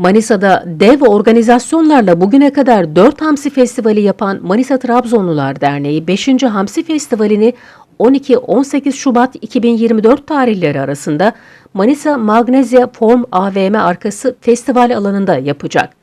Manisa'da dev organizasyonlarla bugüne kadar 4 Hamsi Festivali yapan Manisa Trabzonlular Derneği 5. Hamsi Festivali'ni 12-18 Şubat 2024 tarihleri arasında Manisa Magnezya Form AVM arkası festival alanında yapacak.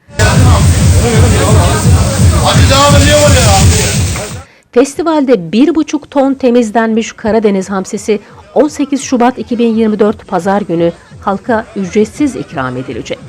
Festivalde 1,5 ton temizlenmiş Karadeniz hamsisi 18 Şubat 2024 Pazar günü halka ücretsiz ikram edilecek.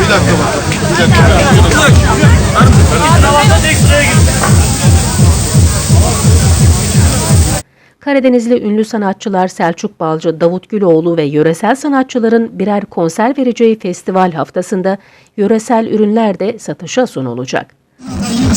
Bir dakika. Karadenizli ünlü sanatçılar Selçuk Balcı, Davut Güloğlu ve yöresel sanatçıların birer konser vereceği festival haftasında yöresel ürünler de satışa sunulacak. Bir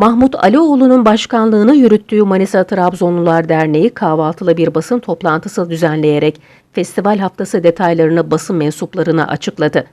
Mahmut Alioğlu'nun başkanlığını yürüttüğü Manisa Trabzonlular Derneği kahvaltılı bir basın toplantısı düzenleyerek festival haftası detaylarını basın mensuplarına açıkladı.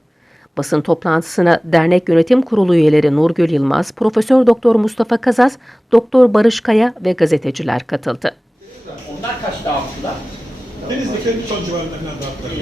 Basın toplantısına dernek yönetim kurulu üyeleri Nurgül Yılmaz, Profesör Doktor Mustafa Kazaz, Doktor Barış Kaya ve gazeteciler katıldı. Son falan dağıtları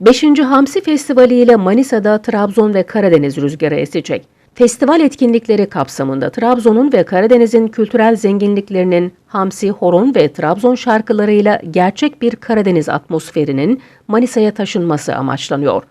5. Hamsi Festivali ile Manisa'da Trabzon ve Karadeniz rüzgarı esecek. Festival etkinlikleri kapsamında Trabzon'un ve Karadeniz'in kültürel zenginliklerinin Hamsi, Horon ve Trabzon şarkılarıyla gerçek bir Karadeniz atmosferinin Manisa'ya taşınması amaçlanıyor.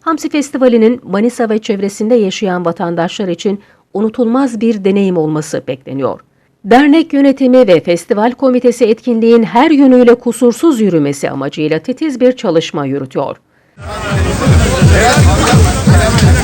Hamsi Festivali'nin Manisa ve çevresinde yaşayan vatandaşlar için unutulmaz bir deneyim olması bekleniyor. Dernek yönetimi ve festival komitesi etkinliğin her yönüyle kusursuz yürümesi amacıyla titiz bir çalışma yürütüyor.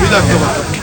Bir dakika.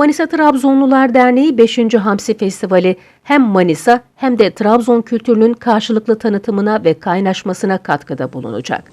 Manisa Trabzonlular Derneği 5. Hamsi Festivali hem Manisa hem de Trabzon kültürünün karşılıklı tanıtımına ve kaynaşmasına katkıda bulunacak.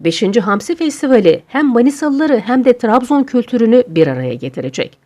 5. Hamsi Festivali hem Manisalıları hem de Trabzon kültürünü bir araya getirecek.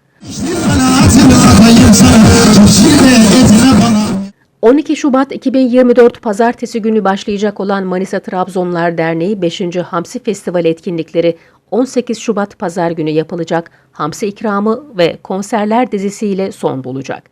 bana hatırlatayım sana Çok şirin etme bana 12 Şubat 2024 Pazartesi günü başlayacak olan Manisa Trabzonlar Derneği 5. Hamsi Festivali etkinlikleri 18 Şubat Pazar günü yapılacak Hamsi ikramı ve konserler dizisiyle son bulacak.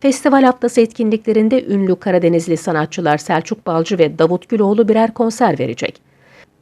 Festival haftası etkinliklerinde ünlü Karadenizli sanatçılar Selçuk Balcı ve Davut Güloğlu birer konser verecek.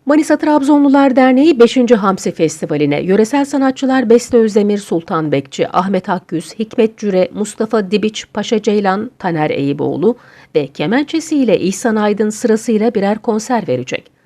Manisa Trabzonlular Derneği 5. Hamsi Festivali'ne yöresel sanatçılar Beste Özdemir, Sultan Bekçi, Ahmet Akgüz, Hikmet Cüre, Mustafa Dibiç, Paşa Ceylan, Taner Eyüboğlu ve kemençesi ile İhsan Aydın sırasıyla birer konser verecek.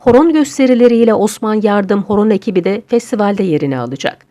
Horon gösterileriyle Osman Yardım Horon ekibi de festivalde yerini alacak.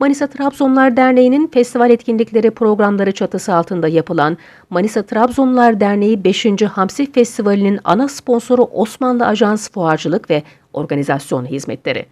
Manisa Trabzonlar Derneği'nin festival etkinlikleri programları çatısı altında yapılan Manisa Trabzonlar Derneği 5. Hamsi Festivali'nin ana sponsoru Osmanlı Ajans Fuarcılık ve Organizasyon Hizmetleri.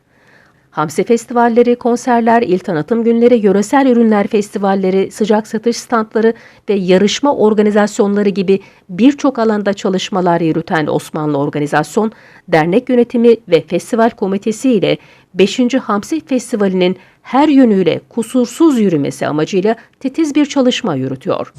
Hamsi festivalleri, konserler, il tanıtım günleri, yöresel ürünler festivalleri, sıcak satış standları ve yarışma organizasyonları gibi birçok alanda çalışmalar yürüten Osmanlı Organizasyon, dernek yönetimi ve festival komitesi ile 5. Hamsi Festivali'nin her yönüyle kusursuz yürümesi amacıyla titiz bir çalışma yürütüyor.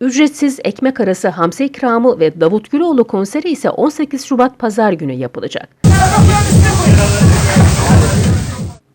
Ücretsiz ekmek arası hamsi ikramı ve Davut Güloğlu konseri ise 18 Şubat Pazar günü yapılacak.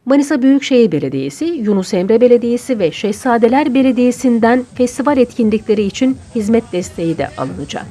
Manisa Büyükşehir Belediyesi, Yunus Emre Belediyesi ve Şehzadeler Belediyesi'nden festival etkinlikleri için hizmet desteği de alınacak.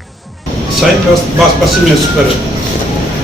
Sayın bas, bas, basın mensupları,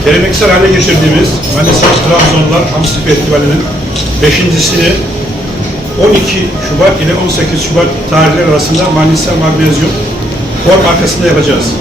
geleneksel hale getirdiğimiz Manisa Trabzonlar Hamsi Festivali'nin beşincisini 12 Şubat ile 18 Şubat tarihleri arasında Manisa Magnezyum form arkasında yapacağız.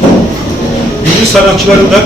Ünlü sanatçıların da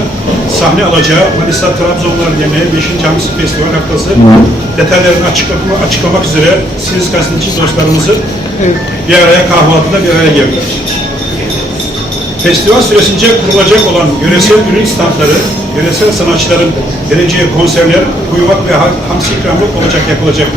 sahne alacağı Manisa Trabzonlar Derneği 5. Hamsi Festival haftası detaylarını açıklama, açıklamak üzere siz gazeteci dostlarımızı bir araya kahvaltıda bir araya geldik. Festival süresince kurulacak olan yöresel ürün standları, yöresel sanatçıların vereceği konserler, kuyumak ve ha- hamsi ikramı olacak, yapılacak.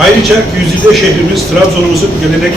Ayrıca güzide şehrimiz Trabzon'umuzun gelenek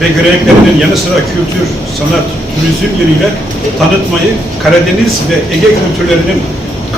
ve göreneklerinin yanı sıra kültür, sanat, turizm yönüyle tanıtmayı, Karadeniz ve Ege kültürlerinin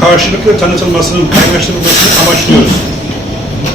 karşılıklı tanıtılmasının, kaynaştırılmasını amaçlıyoruz.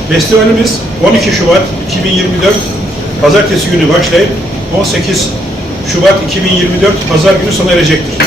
Festivalimiz 12 Şubat 2024 Pazartesi günü başlayıp 18 Şubat 2024 Pazar günü sona erecektir.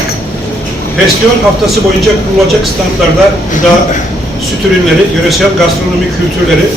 Festival haftası boyunca kurulacak standlarda gıda, süt ürünleri, yöresel gastronomi kültürleri,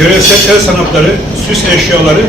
yöresel el sanatları, süs eşyaları,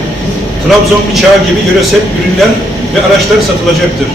Trabzon bıçağı gibi yöresel ürünler ve araçlar satılacaktır.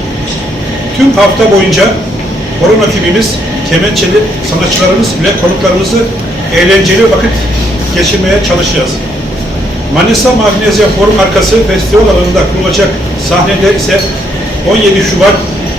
Tüm hafta boyunca horon ekibimiz, kemençeli sanatçılarımız ile konuklarımızı eğlenceli vakit geçirmeye çalışacağız. Manisa Magnezya Forum arkası festival alanında kurulacak sahnede ise 17 Şubat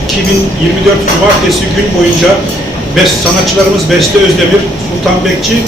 2024 Cumartesi gün boyunca sanatçılarımız Beste Özdemir, Sultan Bekçi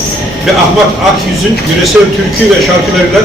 ve Ahmet Akyüz'ün yöresel türkü ve şarkılarıyla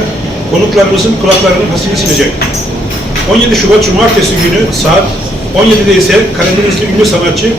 konuklarımızın kulaklarının hasını silecek. 17 Şubat Cumartesi günü saat 17'de ise Karadenizli ünlü sanatçı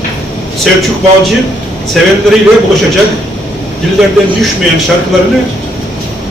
Selçuk Balcı sevenleriyle buluşacak. Dillerden düşmeyen şarkılarını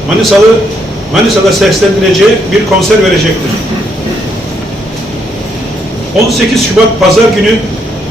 Manisalı Manisa'da seslendireceği bir konser verecektir. 18 Şubat Pazar günü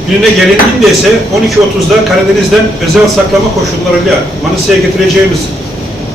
gününe gelindiğinde ise 12.30'da Karadeniz'den özel saklama koşullarıyla Manisa'ya getireceğimiz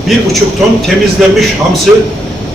bir buçuk ton temizlenmiş hamsı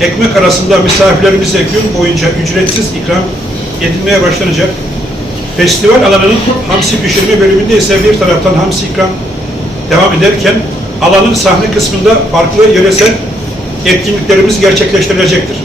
ekmek arasında misafirlerimize gün boyunca ücretsiz ikram edilmeye başlanacak. Festival alanının hamsi pişirme bölümünde ise bir taraftan hamsi ikram devam ederken alanın sahne kısmında farklı yöresel etkinliklerimiz gerçekleştirilecektir.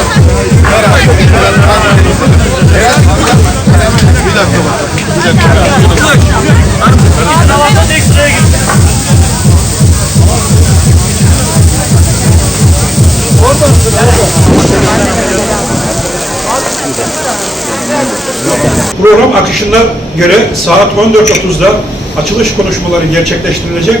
Program akışına göre saat 14.30'da açılış konuşmaları gerçekleştirilecek.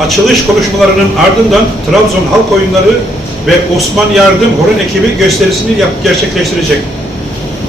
Açılış konuşmalarının ardından Trabzon Halk Oyunları ve Osman Yardım Horon ekibi gösterisini yap- gerçekleştirecek.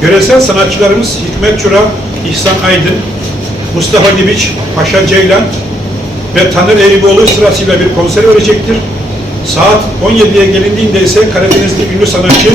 Göresel sanatçılarımız Hikmet Çura, İhsan Aydın, Mustafa Dibiç, Paşa Ceylan ve Taner Eyüboğlu sırasıyla bir konser verecektir. Saat 17'ye gelindiğinde ise Karadenizli ünlü sanatçı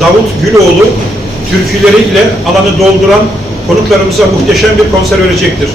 Davut Güloğlu türküleri ile alanı dolduran konuklarımıza muhteşem bir konser verecektir.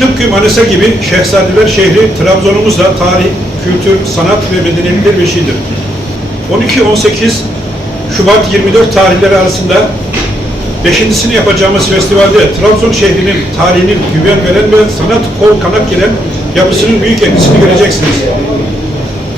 Tıpkı Manisa gibi Şehzadeler şehri Trabzon'umuz da tarih, kültür, sanat ve medeniyetler beşiğidir. 12-18 Şubat 24 tarihleri arasında beşincisini yapacağımız festivalde Trabzon şehrinin tarihinin güven veren ve sanat kol kanat gelen yapısının büyük etkisini göreceksiniz.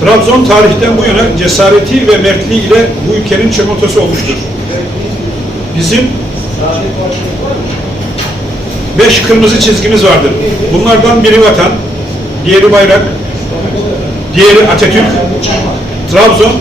Trabzon tarihten bu yana cesareti ve mertliği ile bu ülkenin çimentosu olmuştur. Bizim beş kırmızı çizgimiz vardır. Bunlardan biri vatan, diğeri bayrak, diğeri Atatürk, Trabzon,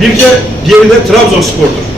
bir de diğeri de Trabzonspor'dur.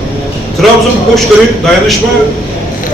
Trabzon hoşgörü, dayanışma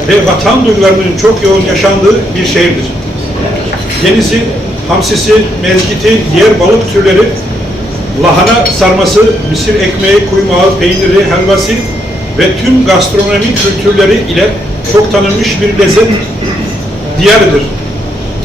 ve vatan duygularının çok yoğun yaşandığı bir şehirdir. Denizi, hamsisi, mezgiti, diğer balık türleri, lahana sarması, misir ekmeği, kuymağı, peyniri, helvası ve tüm gastronomi kültürleri ile çok tanınmış bir lezzet diyarıdır.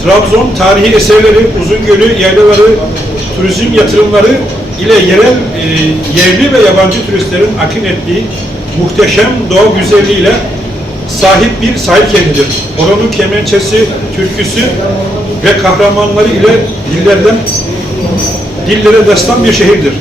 Trabzon tarihi eserleri, Uzungölü, yaylaları, turizm yatırımları ile yerel, e, yerli ve yabancı turistlerin akın ettiği muhteşem doğa güzelliğiyle sahip bir sahil kentidir. Oranın kemençesi, türküsü ve kahramanları ile dillerden dillere destan bir şehirdir.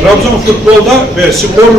Trabzon futbolda ve spor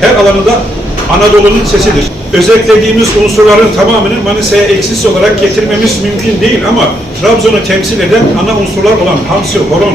her alanında Anadolu'nun sesidir. Özetlediğimiz unsurların tamamını Manisa'ya eksiz olarak getirmemiz mümkün değil ama Trabzon'u temsil eden ana unsurlar olan Hamsi, Horon,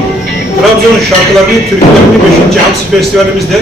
Trabzon'un şarkılarını, türkülerini 5. Hamsi Festivalimizde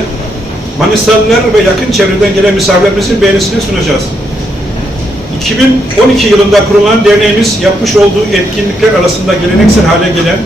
Manisalılar ve yakın çevreden gelen misafirlerimizin beğenisini sunacağız. 2012 yılında kurulan derneğimiz yapmış olduğu etkinlikler arasında geleneksel hale gelen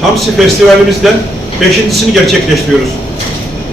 Hamsi Festivalimizden beşincisini gerçekleştiriyoruz.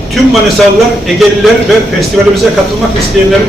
Tüm Manisalılar, Egeliler ve festivalimize katılmak isteyenler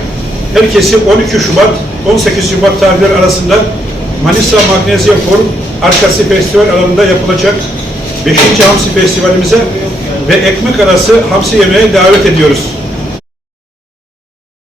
herkesi 12 Şubat, 18 Şubat tarihleri arasında Manisa Magnezya Forum Arkası Festival alanında yapılacak 5. Hamsi Festivalimize ve ekmek arası hamsi yemeğe davet ediyoruz.